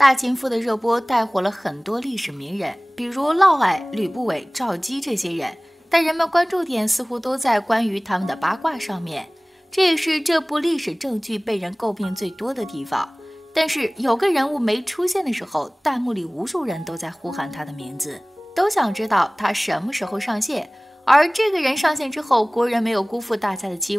大秦赋的热播带火了很多历史名人，比如嫪毐、吕不韦、赵姬这些人，但人们关注点似乎都在关于他们的八卦上面，这也是这部历史正剧被人诟病最多的地方。但是有个人物没出现的时候，弹幕里无数人都在呼喊他的名字，都想知道他什么时候上线。而这个人上线之后，国人没有辜负大家的期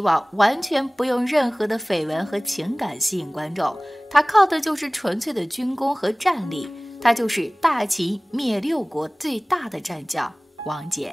望，完全不用任何的绯闻和情感吸引观众，他靠的就是纯粹的军功和战力。他就是大秦灭六国最大的战将王翦。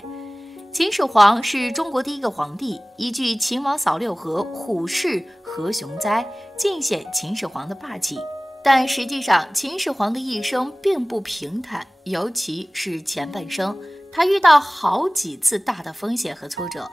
秦始皇是中国第一个皇帝，一句“秦王扫六合，虎视何雄哉”，尽显秦始皇的霸气。但实际上，秦始皇的一生并不平坦，尤其是前半生。他遇到好几次大的风险和挫折，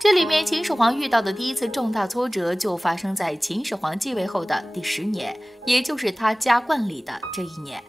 这里面秦始皇遇到的第一次重大挫折就发生在秦始皇继位后的第十年，也就是他加冠礼的这一年。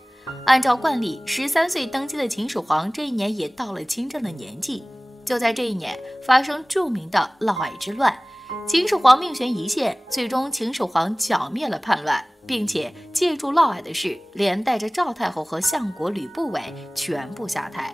按照惯例，十三岁登基的秦始皇这一年也到了亲政的年纪。就在这一年，发生著名的嫪毐之乱，秦始皇命悬一线，最终秦始皇剿灭了叛乱，并且借助嫪毐的事，连带着赵太后和相国吕不韦全部下台。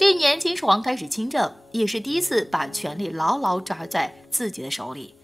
这一年，秦始皇开始亲政，也是第一次把权力牢牢抓在自己的手里。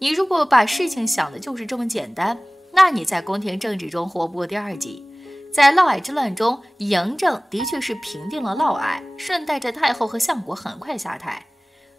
你如果把事情想的就是这么简单，那你在宫廷政治中活不过第二集。在嫪毐之乱中，嬴政的确是平定了嫪毐，顺带着太后和相国很快下台。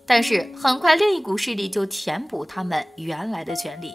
但是很快，另一股势力就填补他们原来的权利，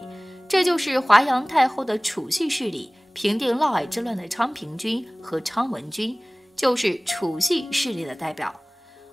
这就是华阳太后的储蓄势力，平定嫪毐之乱的昌平君和昌文君。就是楚系势力的代表，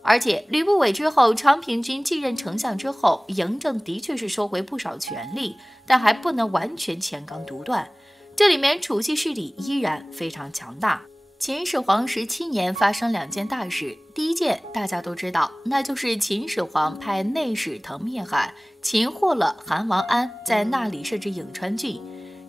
而且吕不韦之后，昌平君继任丞相之后，嬴政的确是收回不少权力，但还不能完全乾纲独断。这里面楚系势力依然非常强大。秦始皇十七年发生两件大事，第一件大家都知道，那就是秦始皇派内史腾灭韩，擒获了韩王安，在那里设置颍川郡，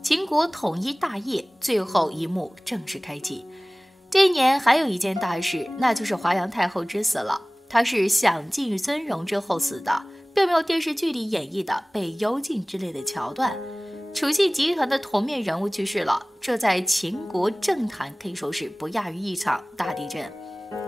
秦国统一大业，最后一幕正式开启。这一年还有一件大事，那就是华阳太后之死了。她是享尽尊荣之后死的，并没有电视剧里演绎的被幽禁之类的桥段。楚系集团的头面人物去世了，这在秦国政坛可以说是不亚于一场大地震。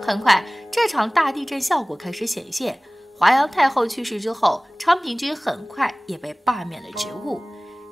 很快，这场大地震效果开始显现。华阳太后去世之后，昌平君很快也被罢免了职务。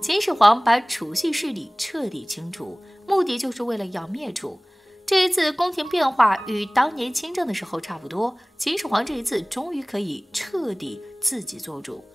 秦始皇把楚系势力彻底清除，目的就是为了要灭楚。这一次宫廷变化与当年亲政的时候差不多，秦始皇这一次终于可以彻底自己做主。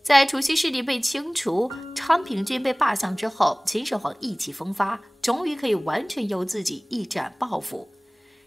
在楚系势力被清除、昌平君被罢相之后，秦始皇意气风发，终于可以完全由自己一展抱负。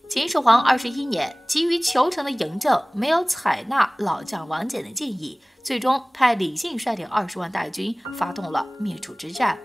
秦始皇二十一年，急于求成的嬴政没有采纳老将王翦的建议，最终派李信率领二十万大军发动了灭楚之战，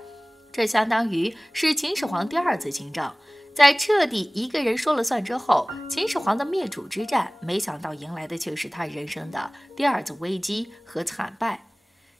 这相当于是秦始皇第二次亲政。在彻底一个人说了算之后，秦始皇的灭楚之战，没想到迎来的却是他人生的第二次危机和惨败。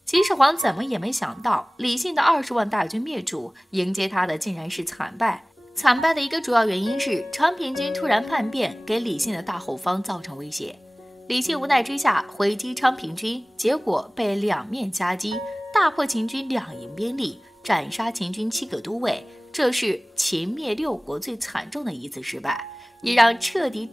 秦始皇怎么也没想到，李信的二十万大军灭楚，迎接他的竟然是惨败。惨败的一个主要原因是昌平君突然叛变，给李信的大后方造成威胁。李信无奈之下回击昌平君，结果被两面夹击，大破秦军两营兵力，斩杀秦军七个都尉。这是秦灭六国最惨重的一次失败，也让彻底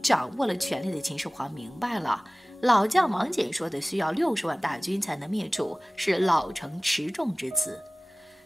掌握了权力的秦始皇明白了，老将王翦说的需要六十万大军才能灭楚是老成持重之词。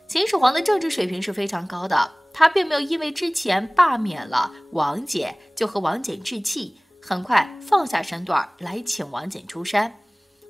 秦始皇的政治水平是非常高的，他并没有因为之前罢免了王翦就和王翦置气，很快放下身段来请王翦出山。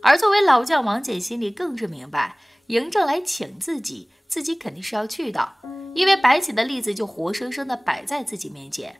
而作为老将，王翦心里更是明白，嬴政来请自己，自己肯定是要去的。因为白起的例子就活生生的摆在自己面前，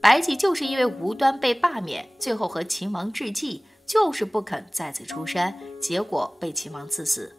白起就是因为无端被罢免，最后和秦王置气，就是不肯再次出山，结果被秦王赐死。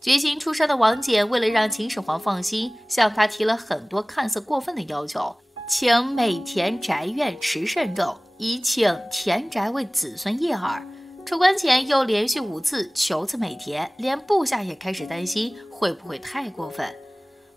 决心出山的王翦，为了让秦始皇放心，向他提了很多看似过分的要求，请美田宅院持慎重，以请田宅为子孙业耳。出关前又连续五次求赐美田，连部下也开始担心会不会太过分。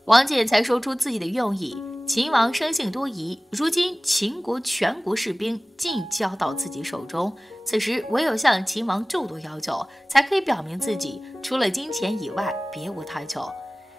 王翦才说出自己的用意。秦王生性多疑，如今秦国全国士兵尽交到自己手中，此时唯有向秦王众多要求，才可以表明自己除了金钱以外别无他求，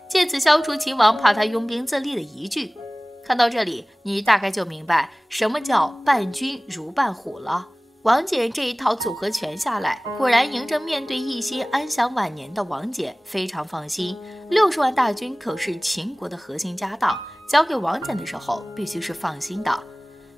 借此消除秦王怕他拥兵自立的疑惧。看到这里，你大概就明白什么叫伴君如伴虎了。王翦这一套组合拳下来，果然迎着面对一心安享晚年的王翦非常放心。六十万大军可是秦国的核心家当，交给王翦的时候必须是放心的。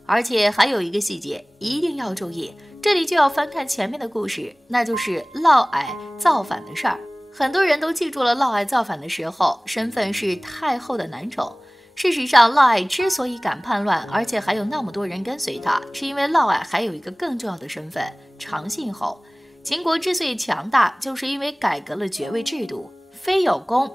而且还有一个细节一定要注意，这里就要翻看前面的故事，那就是嫪毐造反的事儿。很多人都记住了嫪毐造反的时候，身份是太后的男宠。事实上，嫪毐之所以敢叛乱，而且还有那么多人跟随他，是因为嫪毐还有一个更重要的身份——长信侯。秦国之所以强大，就是因为改革了爵位制度，非有功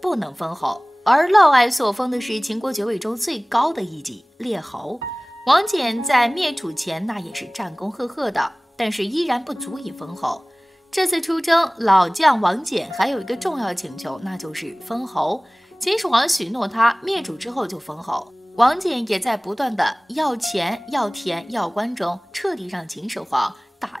不能封侯。而嫪毐所封的是秦国爵位中最高的一级——列侯。王翦在灭楚前，那也是战功赫赫的，但是依然不足以封侯。这次出征，老将王翦还有一个重要请求，那就是封侯。秦始皇许诺他灭主之后就封侯，王翦也在不断的要钱、要田、要官中，彻底让秦始皇打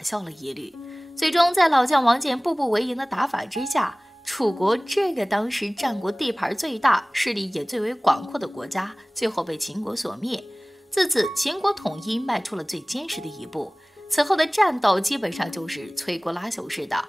消了疑虑。最终，在老将王翦步步为营的打法之下，楚国这个当时战国地盘最大、势力也最为广阔的国家，最后被秦国所灭。自此，秦国统一迈出了最坚实的一步。此后的战斗基本上就是摧枯拉朽式的。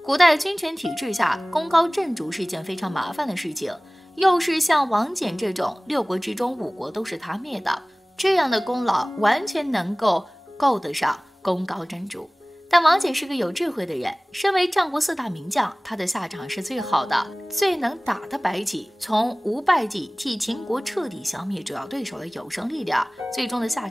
古代君权体制下，功高震主是一件非常麻烦的事情。又是像王翦这种六国之中五国都是他灭的，这样的功劳完全能够够得上功高震主。但王翦是个有智慧的人，身为战国四大名将，他的下场是最好的，最能打的白起，从无败绩替秦国彻底消灭主要对手的有生力量，最终的下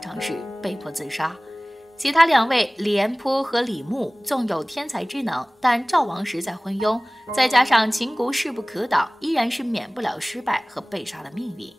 场是被迫自杀。其他两位廉颇和李牧纵有天才之能，但赵王实在昏庸，再加上秦国势不可挡，依然是免不了失败和被杀的命运。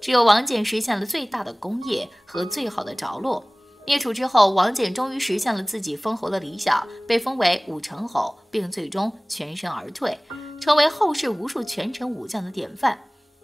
只有王翦实现了最大的功业和最好的着落。灭楚之后，王翦终于实现了自己封侯的理想，被封为武成侯，并最终全身而退，成为后世无数权臣武将的典范。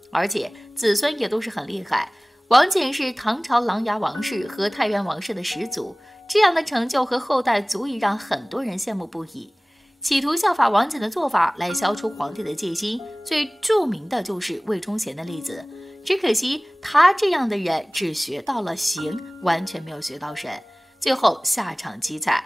而且子孙也都是很厉害。王翦是唐朝琅琊王氏和太原王氏的始祖。这样的成就和后代足以让很多人羡慕不已，企图效法王翦的做法来消除皇帝的戒心。最著名的就是魏忠贤的例子。只可惜他这样的人只学到了形，完全没有学到神，最后下场凄惨。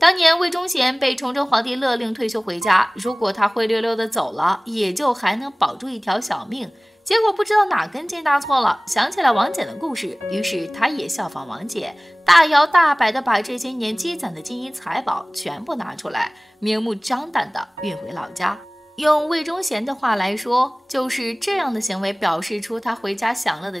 当年魏忠贤被崇祯皇帝勒令退休回家，如果他灰溜溜的走了，也就还能保住一条小命。结果不知道哪根筋搭错了，想起来王翦的故事，于是他也效仿王翦，大摇大摆的把这些年积攒的金银财宝全部拿出来，明目张胆的运回老家。用魏忠贤的话来说，就是这样的行为表示出他回家享乐的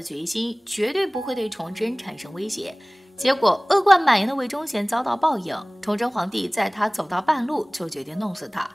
决心，绝对不会对崇祯产生威胁。结果恶贯满盈的魏忠贤遭到报应，崇祯皇帝在他走到半路就决定弄死他。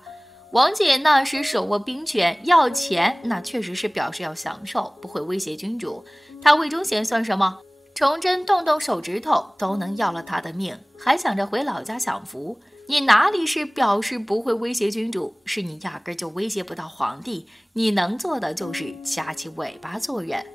王翦那时手握兵权，要钱那确实是表示要享受，不会威胁君主。他魏忠贤算什么？崇祯动动手指头都能要了他的命，还想着回老家享福。你哪里是表示不会威胁君主？是你压根就威胁不到皇帝。你能做的就是夹起尾巴做人。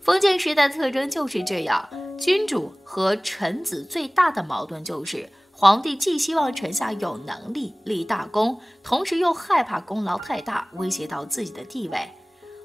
封建时代特征就是这样，君主和臣子最大的矛盾就是。皇帝既希望臣下有能力立大功，同时又害怕功劳太大威胁到自己的地位。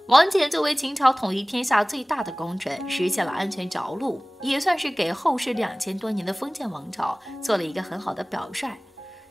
王翦作为秦朝统一天下最大的功臣，实现了安全着陆，也算是给后世两千多年的封建王朝做了一个很好的表率。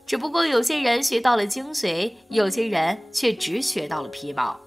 只不过有些人学到了精髓，有些人却只学到了皮毛。